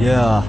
Ya.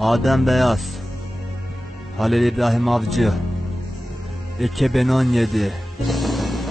Adem Beyaz. Halil İbrahim Avcı. 2017.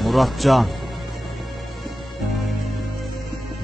Muratcan.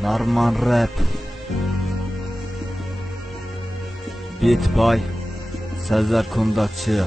Narman Rap. Beat by Sezer Kundakçı.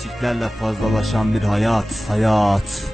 Eksiklerle fazlalaşan bir hayat, hayat.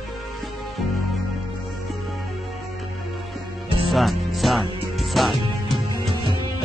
Sen, sen, sen.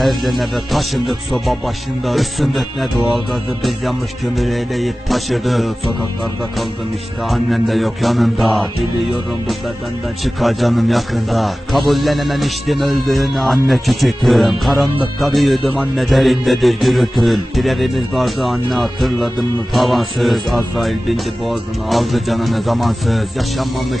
Evden eve taşındık soba başında ısındık ne doğalgazı biz yanmış kömür eleyip taşırdık. Sokaklarda kaldım işte annem de yok yanında. Biliyorum bu bedenden çıkacağım yakında. Kabullenememiştim öldüğünü anne küçüktüm. Karanlıkta büyüdüm anne derindedir gürültül Bir evimiz vardı anne hatırladın mı? Tavansız. Azrail bindi boğazına aldı canını zamansız. Yaşanmamış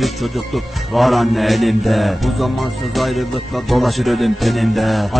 bir çocukluk var anne elimde. Bu zamansız ayrılıkla dolaşır ölüm tenimde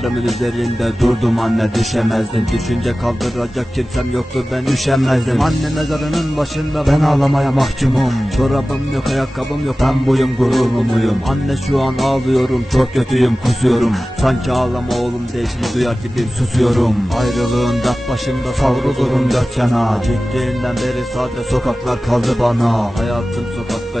Ayaklarımın üzerinde durdum anne düşemezdim. Düşünce kaldıracak kimsem yoktu ben üşenmezdim. Anne mezarının başında ben ağlamaya mahkumum. Çorabım yok ayakkabım yok ben buyum gururlu muyum Anne şu an ağlıyorum çok kötüyüm kusuyorum. Sanki ağlama oğlum değişini duyar gibiyim susuyorum. Ayrılığın dert başımda savrulurum dört yana. Gittiğinden beri sade sokaklar kaldı bana. Hayatım sokakta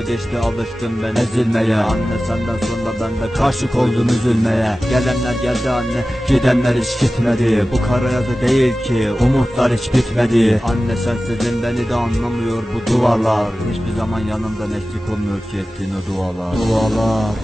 geçti alıştım ben ezilmeye. Anne senden sonra ben de karşık oldum üzülmeye. Gelenler geldi anne gidenler hiç gitmedi Bu kara yazı değil ki umutlar hiç bitmedi. Anne sensizin beni de anlamıyor bu duvarlar Hiçbir zaman yanımdan eksik olmuyor ki ettiğin o dualar. Dualar.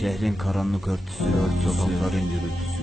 Şehrin karanlık örtüsü, sokakların gürültüsü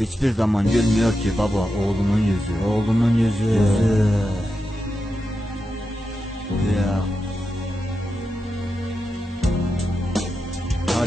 Hiçbir zaman gülmüyor ki baba oğlunun yüzü. Oğlunun yüzü. Yüzü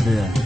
Yeah.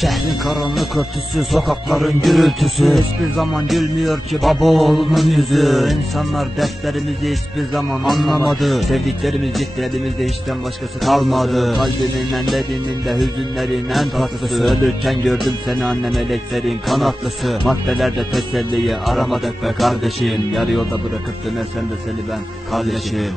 Şehrin karanlık örtüsü, sokakların gürültüsü. Hiçbir zaman gülmüyor ki baba oğlunun yüzü. İnsanlar dertlerimizi hiçbir zaman anlamadı. Sevdiklerimiz gitti elimizde hiçten başkası kalmadı. Kalbinin en derininde hüzünlerin en tatlısı. Ölürken gördüm seni annem meleklerin kanatlısı. Maddelerde teselliyi aramadık be kardeşim. Yarı yolda bırakıp dönersen de seni ben kardeşim.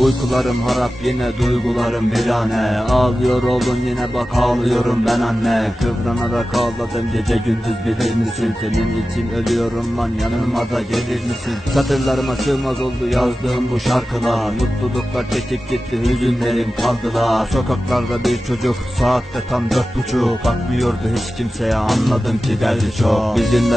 Uykularım harap yine duygularım virane Ağlıyor oğlun yine bak ağlıyorum ben anne. Kıvranarak ağladım gece gündüz bilir misin? Senin için ölüyorum lan yanıma da gelir misin? Satırlarıma sığmaz oldu yazdığım bu şarkılar. Mutluluklar çekip gitti hüzünlerim kaldılar. Sokaklarda bir çocuk saatte tam dört buçuk. Bakmıyordu hiç kimseye anladım ki derdi çok. Bizimle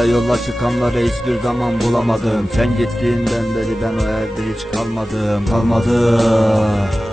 yola çıkanları hiçbir zaman bulamadım. Sen gittiğinden beri ben o evde hiç kalmadım Kalmadım